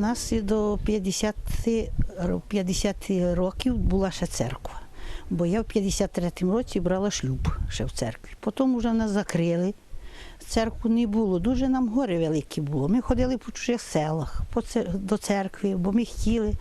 нас і до 50, 50 років була ще церква. Бо я в 53-му році брала шлюб ще в церкві. Потім вже нас закрили. Церкву не було. Дуже нам горе велике було. Ми ходили по чужих селах по до церкви, бо ми хотіли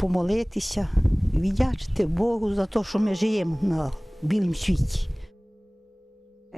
помолитися, віддячити Богу за те, що ми живемо на білому світі.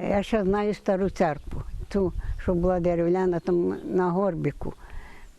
Я ще знаю стару церкву, ту, що була дерев'яна там на горбіку.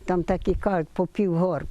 Там так і кажуть, попів горб.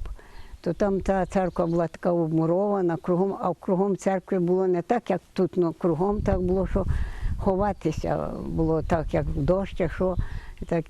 То там та церква була така обмурована, кругом, а кругом церкви було не так, як тут, ну, кругом так було, що ховатися було так, як в дощ, що так,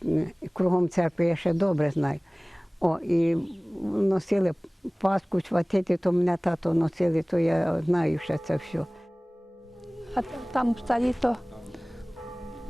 кругом церкви я ще добре знаю. О, і носили паску, сватити, то мене тато носили, то я знаю ще це все. А там старі то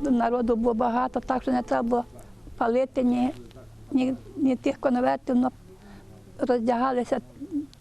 народу було багато, так що не треба було палити ні, ні, ні тих конвертів, роздягалися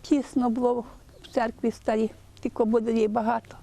тісно було в церкві старі, тільки будові багато.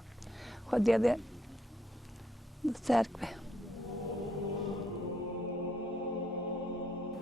Ходили до церкви.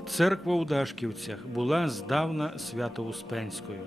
Церква у Дашківцях була здавна Свято-Успенською.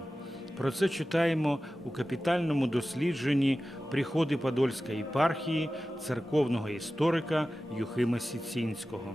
Про це читаємо у капітальному дослідженні Приходи Подольської єпархії церковного історика Юхима Сіцінського.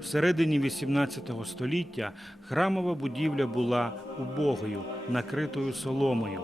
Всередині XVIII століття храмова будівля була убогою, накритою соломою.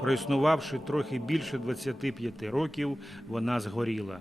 Проіснувавши трохи більше 25 років, вона згоріла.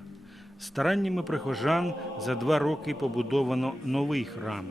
Стараннями прихожан за два роки побудовано новий храм.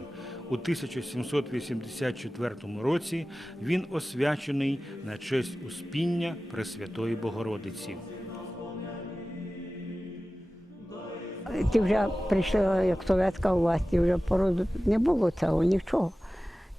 У 1784 році він освячений на честь Успіння Пресвятої Богородиці. Ті вже прийшла як совєтська власть, і вже породу не було цього, нічого.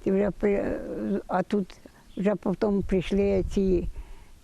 Ті вже при... А тут вже потім прийшли ці,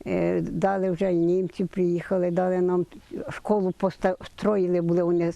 е, дали вже німці приїхали, дали нам школу построїли, були вони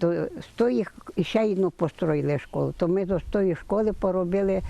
до з тої і ще одну построїли школу. То ми до тої школи поробили,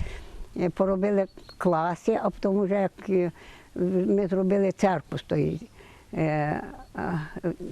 е, поробили класи, а потім вже як е, ми зробили церкву з тої, а,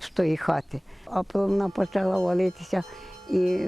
з тої хати. А вона почала валитися і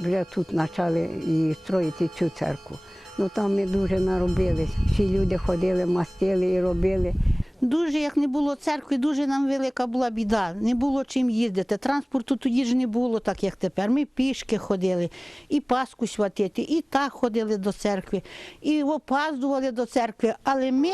вже тут почали і строїти цю церкву. Ну там ми дуже наробились. Всі люди ходили, мастили і робили. Дуже, як не було церкви, дуже нам велика була біда. Не було чим їздити. Транспорту тоді ж не було, так як тепер. Ми пішки ходили, і Пасху святити, і так ходили до церкви, і опаздували до церкви. Але ми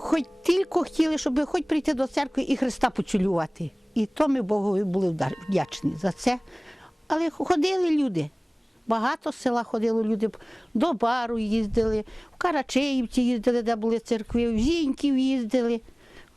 хоч тільки хотіли, щоб хоч прийти до церкви і Христа поцілювати. І то ми Богові були вдячні за це. Але ходили люди. Багато з села ходили люди, до бару їздили, в Карачеївці їздили, де були церкви, в Зіньків їздили.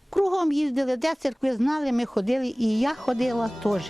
Кругом їздили, де церкви знали, ми ходили, і я ходила теж.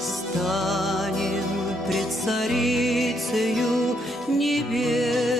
Станем пред Царицею Небесною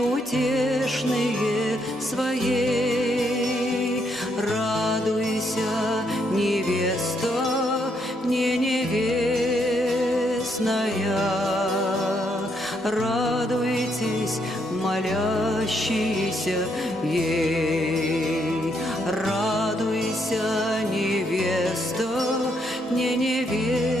не невестная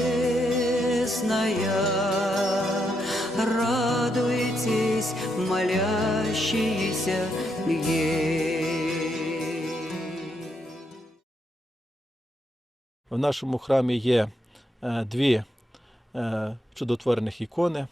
Радуйтесь, молящиеся ей. В нашому храмі є е, дві е, чудотворених ікони.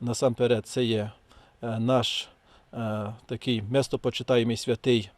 Насамперед, це є е, наш такий местопочитаємий святий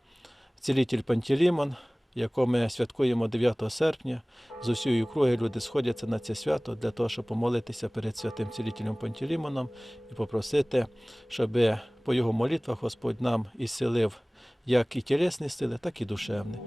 цілитель Пантелеймон, якого ми святкуємо 9 серпня. З усієї круги люди сходяться на це свято для того, щоб помолитися перед святим цілителем Пантелеймоном і попросити, щоб по його молитвах Господь нам ісцелив як і тілесні сили, так і душевні.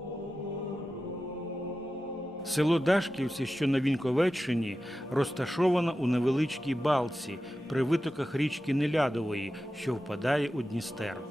Село Дашківці, що на Віньковеччині, розташовано у невеличкій балці при витоках річки Нелядової, що впадає у Дністер.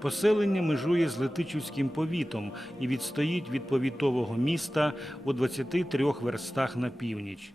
Поселення межує з Летичівським повітом і відстоїть від повітового міста у 23 верстах на північ.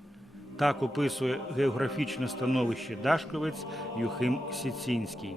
Так описує географічне становище Дашковець Юхим Сіцінський.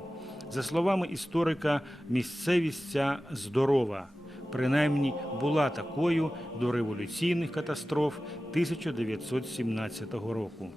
За словами історика, місцевість ця здорова. принаймні була такою до революційних катастроф 1917 року.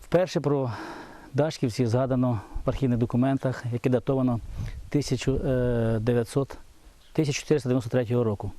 Вперше про Дашківців згадано в архівних документах, яке датовано 1900, 1493 року.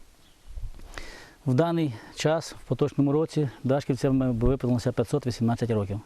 В даний час, в поточному році, Дашківцям виповнилося 518 років.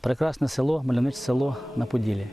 Прекрасне село, мальовниче село на Поділі.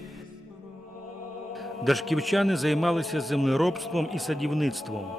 Дашківчани займалися землеробством і садівництвом.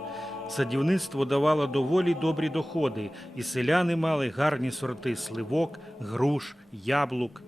Садівництво давало доволі добрі доходи, і селяни мали гарні сорти сливок, груш, яблук.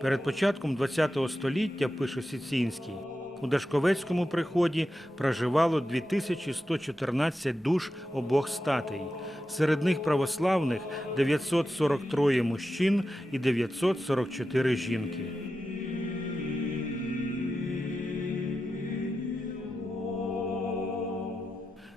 Перед початком ХХ століття, пише Сіцінський, у Дашковецькому приході проживало 2114 душ обох статей. Серед них православних 943 мужчин і 944 жінки.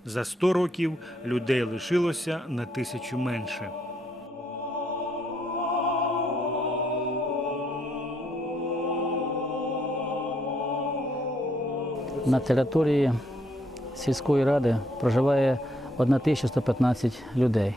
За 100 років людей лишилося на тисячу менше. На території сільської ради проживає 1115 людей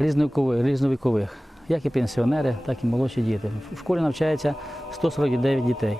різновікових, як і пенсіонери, так і молодші діти. В школі навчається 149 дітей.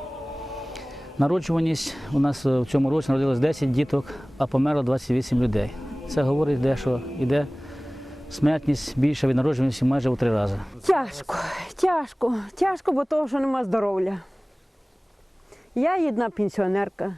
Народжуваність у нас в цьому році народилось 10 діток, а померло 28 людей. Це говорить, де, що йде смертність більша від народжуваності майже у три рази. Тяжко, тяжко, тяжко, бо того, що нема здоров'я. Я одна пенсіонерка.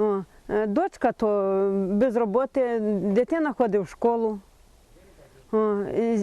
О, е, дочка то без роботи, дитина ходить в школу.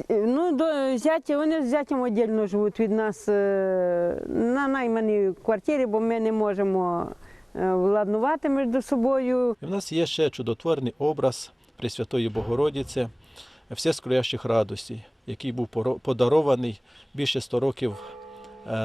Ну, до зятя, вони з зятям віддільно живуть від нас е, на найманій квартирі, бо ми не можемо е, владнувати між собою. В нас є ще чудотворний образ Пресвятої Богородиці, все скроящих радостей, який був подарований більше 100 років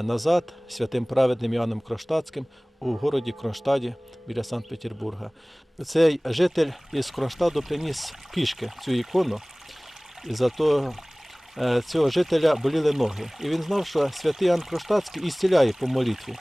назад святим праведним Іоанном Кронштадтським у городі Кронштаді біля Санкт-Петербурга. Цей житель із Кронштаду приніс пішки цю ікону, і зато е, цього жителя боліли ноги. І він знав, що святий Іоанн Кронштадтський ісціляє по молитві.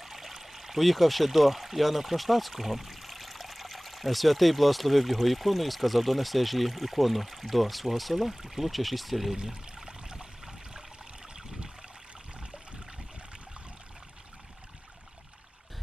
Поїхавши до Іоанна Кронштадтського, Е, Святий благословив його ікону і сказав, донесеш її ікону до свого села і получиш ісцілення.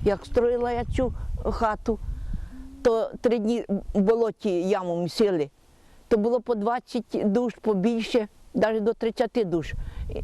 Як строїла я цю хату, то три дні в болоті яму місили. То було по 20 душ, побільше, навіть до 30 душ.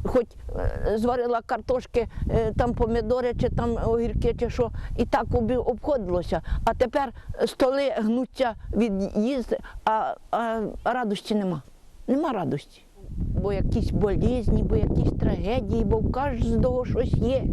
Хоч е, зварила картошки, е, там помідори чи там огірки, чи що, і так обходилося. А тепер столи гнуться від їсти, а, а радості нема. Нема радості. Бо якісь болізні, бо якісь трагедії, бо в кожного щось є.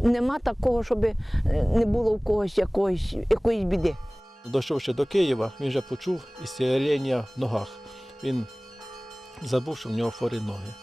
Нема такого, щоб е, не було в когось якоїсь, якоїсь біди. Дійшовши до Києва, він вже почув ісцілення в ногах. Він забув, що в нього хворі ноги.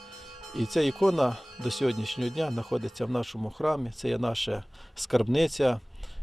І ця ікона до сьогоднішнього дня знаходиться в нашому храмі. Це є наша скарбниця.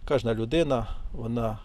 Кожна людина вона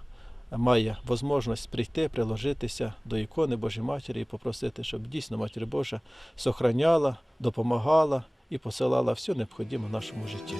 має можливість прийти, приложитися до ікони Божої Матері і попросити, щоб дійсно Матір Божа сохраняла, допомагала і посилала все необхідне в нашому житті.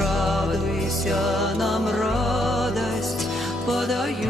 Радуйся нам радость подающая,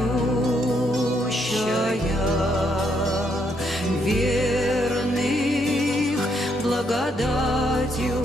верных благодатью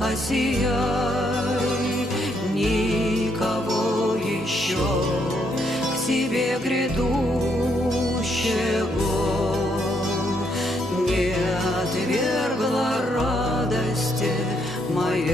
осияй, никого еще к тебе грядущего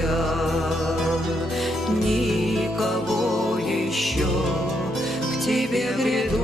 Моя, никого еще к тебе грядущего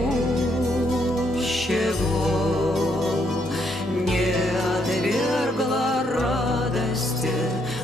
не отвергла радости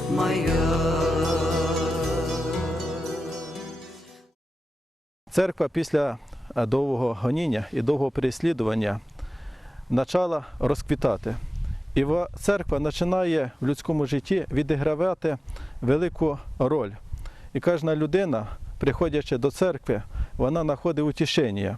моя. Церква після е, довгого гоніння і довгого переслідування почала розквітати. І ва- церква починає в людському житті відігравати велику роль. І кожна людина, приходячи до церкви, вона знаходить утішення.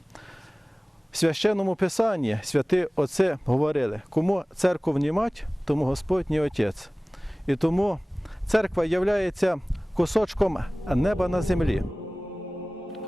В священному писанні святі отці говорили, кому церкву внімать, тому Господній Отець. І тому церква є кусочком неба на землі.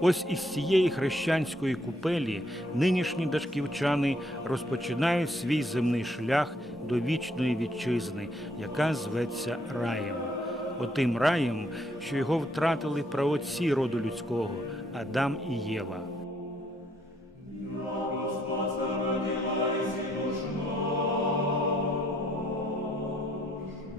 Ось із цієї хрещанської купелі нинішні дашківчани розпочинають свій земний шлях до вічної вітчизни, яка зветься раєм. Отим раєм, що його втратили праотці роду людського Адам і Єва.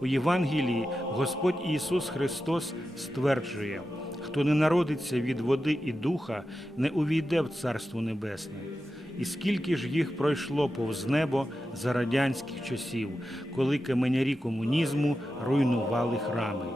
У Євангелії Господь Ісус Христос стверджує, хто не народиться від води і духа, не увійде в Царство Небесне. І скільки ж їх пройшло повз небо за радянських часів, коли каменярі комунізму руйнували храми.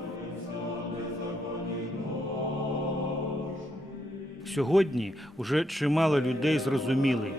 Сьогодні уже чимало людей зрозуміли,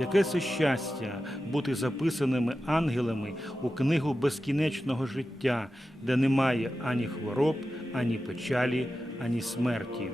яке це щастя бути записаними ангелами у книгу безкінечного життя, де немає ані хвороб, ані печалі, ані смерті.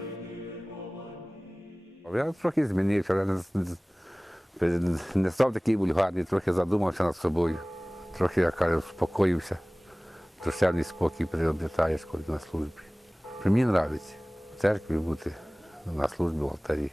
Я трохи змінився, не, не, став такий вульгарний, трохи задумався над собою, трохи, як кажу, успокоївся. Душевний спокій приобретаєш, коли на службі. Мені подобається в церкві бути на службі в алтарі.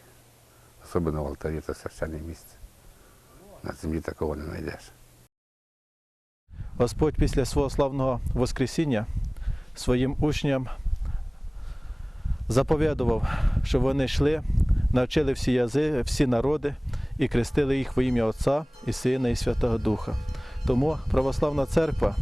Особливо в алтарі це священне місце. На землі такого не знайдеш. Господь після свого славного Воскресіння своїм учням заповідував, щоб вони йшли, навчили всі язи, всі народи і крестили їх во ім'я Отця і Сина і Святого Духа. Тому православна церква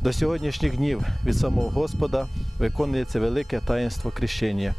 до сьогоднішніх днів від самого Господа виконується велике таїнство крещення,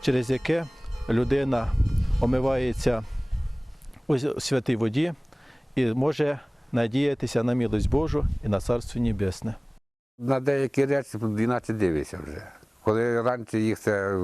через яке людина омивається у святій воді і може надіятися на милость Божу і на Царство Небесне. На деякі речі іначе дивишся вже. Коли раніше їх це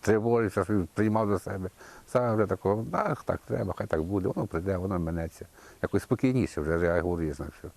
тривожився, приймав до себе, саме вже такого, ах, так треба, хай так буде, воно прийде, воно минеться. Якось спокійніше вже реагуєш на все.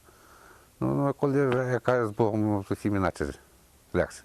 Ну, ну а коли вже яка з Богом, ну, зовсім іначе легше.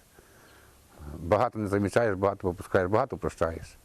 Багато не замічаєш, багато попускаєш, багато прощаєш.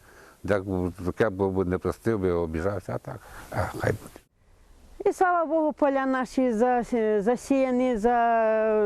Таке б не простив би, обіжався, а так, а, хай буде. І слава Богу, поля наші засіяні, за...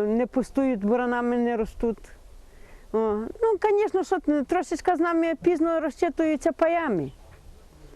не пустують, буранами не ростуть. О, ну, звісно, що трошечки з нами пізно розчитуються паями.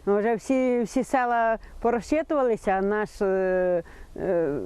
Вже всі, всі села порозчитувалися, а наш е, е,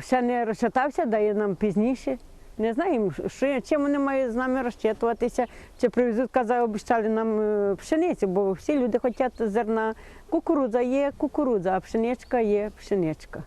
ще не розчитався, дає нам пізніше. Не знаємо, що, чим вони мають з нами розчитуватися, чи привезуть, казав, обіцяли нам е, пшеницю, бо всі люди хочуть зерна. Кукурудза є кукурудза, а пшеничка є пшеничка.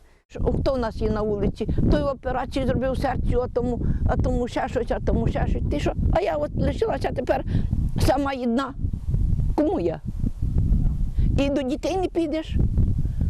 Хто в нас є на вулиці? Той операцію зробив серцю, а тому, а тому ще щось, а тому ще щось. Ти що? А я от лишилася тепер сама одна. Кому я? І до дітей не підеш,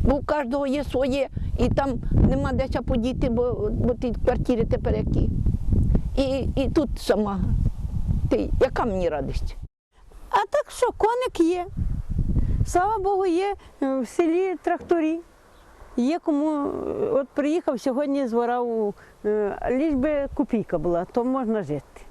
бо у кожного є своє, і там нема де ся подіти, бо, бо ті квартири тепер які. І, і тут сама. Ти, яка мені радість? А так що, коник є. Слава Богу, є е, в селі тракторі. Є кому, от приїхав сьогодні з вора, у, е, ліж би копійка була, то можна жити.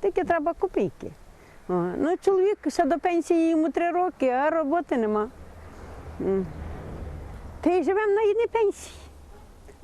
Тільки треба копійки. Ну, чоловік ще до пенсії йому три роки, а роботи нема. Та й живемо на одній пенсії.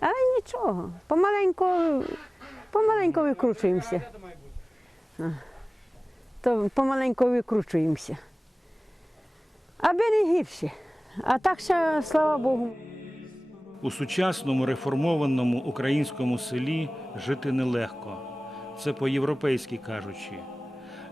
Але нічого, помаленьку, помаленьку викручуємося. То помаленьку викручуємося. Аби не гірше. А так ще, слава Богу. У сучасному реформованому українському селі жити нелегко. Це по-європейськи кажучи.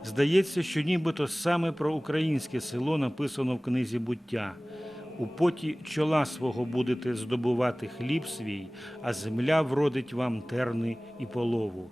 Здається, що нібито саме про українське село написано в книзі буття. У поті чола свого будете здобувати хліб свій, а земля вродить вам терни і полову.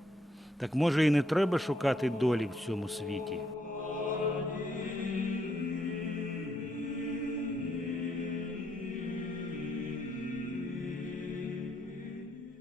Так може і не треба шукати долі в цьому світі.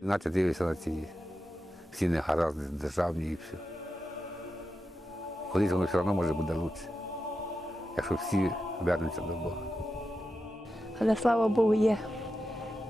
Іначе дивишся на ці всі негаразди державні і все. Колись воно все одно може буде краще, якщо всі вернуться до Бога. Але слава Богу, є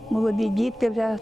молоді діти, вже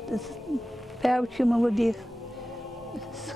певчі молоді,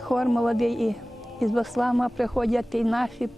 хор молодий і із Баслама приходять і наші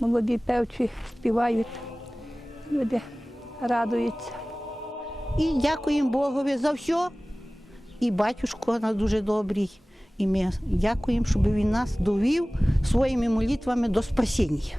молоді певчі співають. Люди радуються. І дякуємо Богові за все. І батюшко у нас дуже добрий, І ми дякуємо, щоб він нас довів своїми молитвами до спасіння.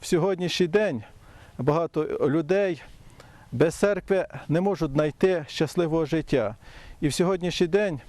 В сьогоднішній день багато людей без церкви не можуть знайти щасливого життя. І в сьогоднішній день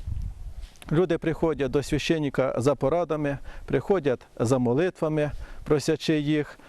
люди приходять до священника за порадами, приходять за молитвами, просячи їх.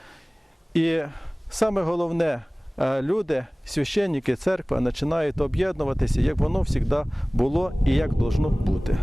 І саме головне, люди, священники, церква починають об'єднуватися, як воно завжди було і як должно бути.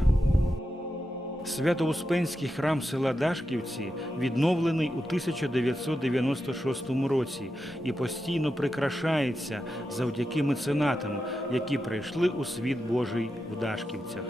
Свято-Успенський храм села Дашківці відновлений у 1996 році і постійно прикрашається завдяки меценатам, які прийшли у світ Божий в Дашківцях.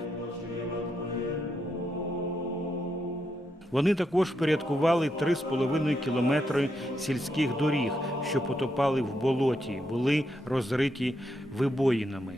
Вони також порядкували 3,5 кілометри сільських доріг, що потопали в болоті, були розриті вибоїнами.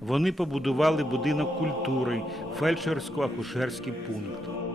Вони побудували будинок культури, фельдшерсько-акушерський пункт.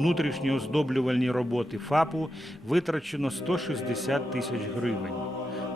Внутрішні оздоблювальні роботи ФАПу витрачено 160 тисяч гривень.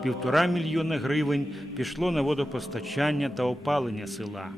Півтора мільйона гривень пішло на водопостачання та опалення села.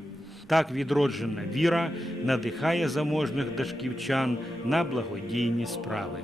Так відроджена віра надихає заможних дашківчан на благодійні справи.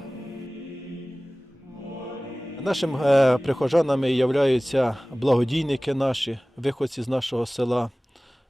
Нашим е, прихожанами являються благодійники наші, виходці з нашого села.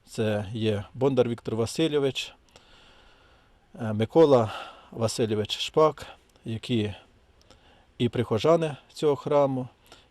Це є Бондар Віктор Васильович, е, Микола Васильович Шпак, які і прихожани цього храму,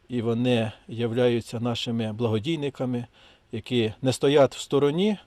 і вони являються нашими благодійниками, які не стоять в стороні,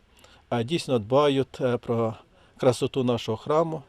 а дійсно дбають е, про красоту нашого храму,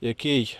який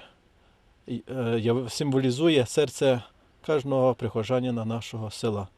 е, символізує серце кожного прихожанина нашого села.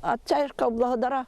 А церква благодаря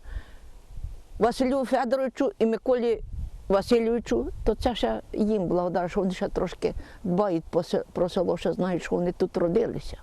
Василю Федоровичу і Миколі Васильовичу, то це ще їм благодаря, що вони ще трошки дбають про село, що знають, що вони тут родилися.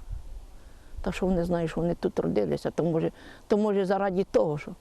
Та що вони знають, що вони тут родилися, то може, то може заради того, що.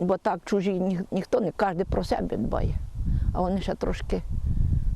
Бо так чужі ні, ніхто не кожен про себе дбає. А вони ще трошки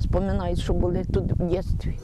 споминають, що були тут в дитинстві.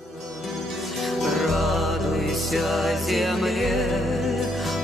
Радуйся, земле,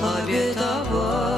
обетования.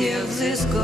всех взыскание.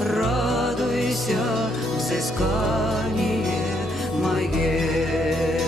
Радуйся взыскание мое.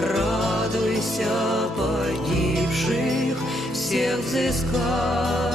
Радуйся погибших всех взыскание.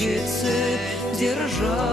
Владычице державная,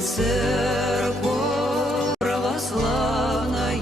церковь православная,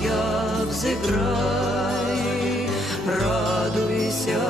взыграй, радуйся,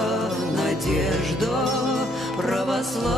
надежда православная.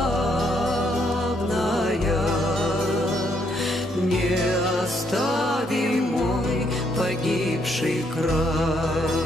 Не остави мой погибший край.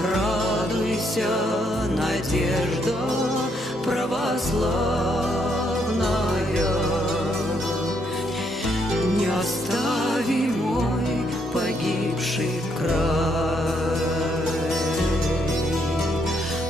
Радуйся, православная. Не остави мой погибший край.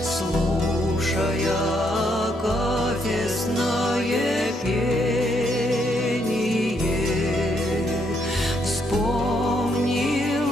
Слушая кафесное пение, вспомнил,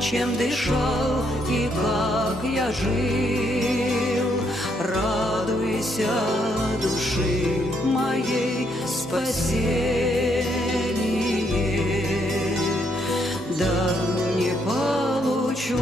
чем дышал и как я жил. Радуйся, спасение. Да не получу,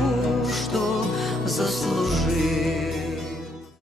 что заслужил.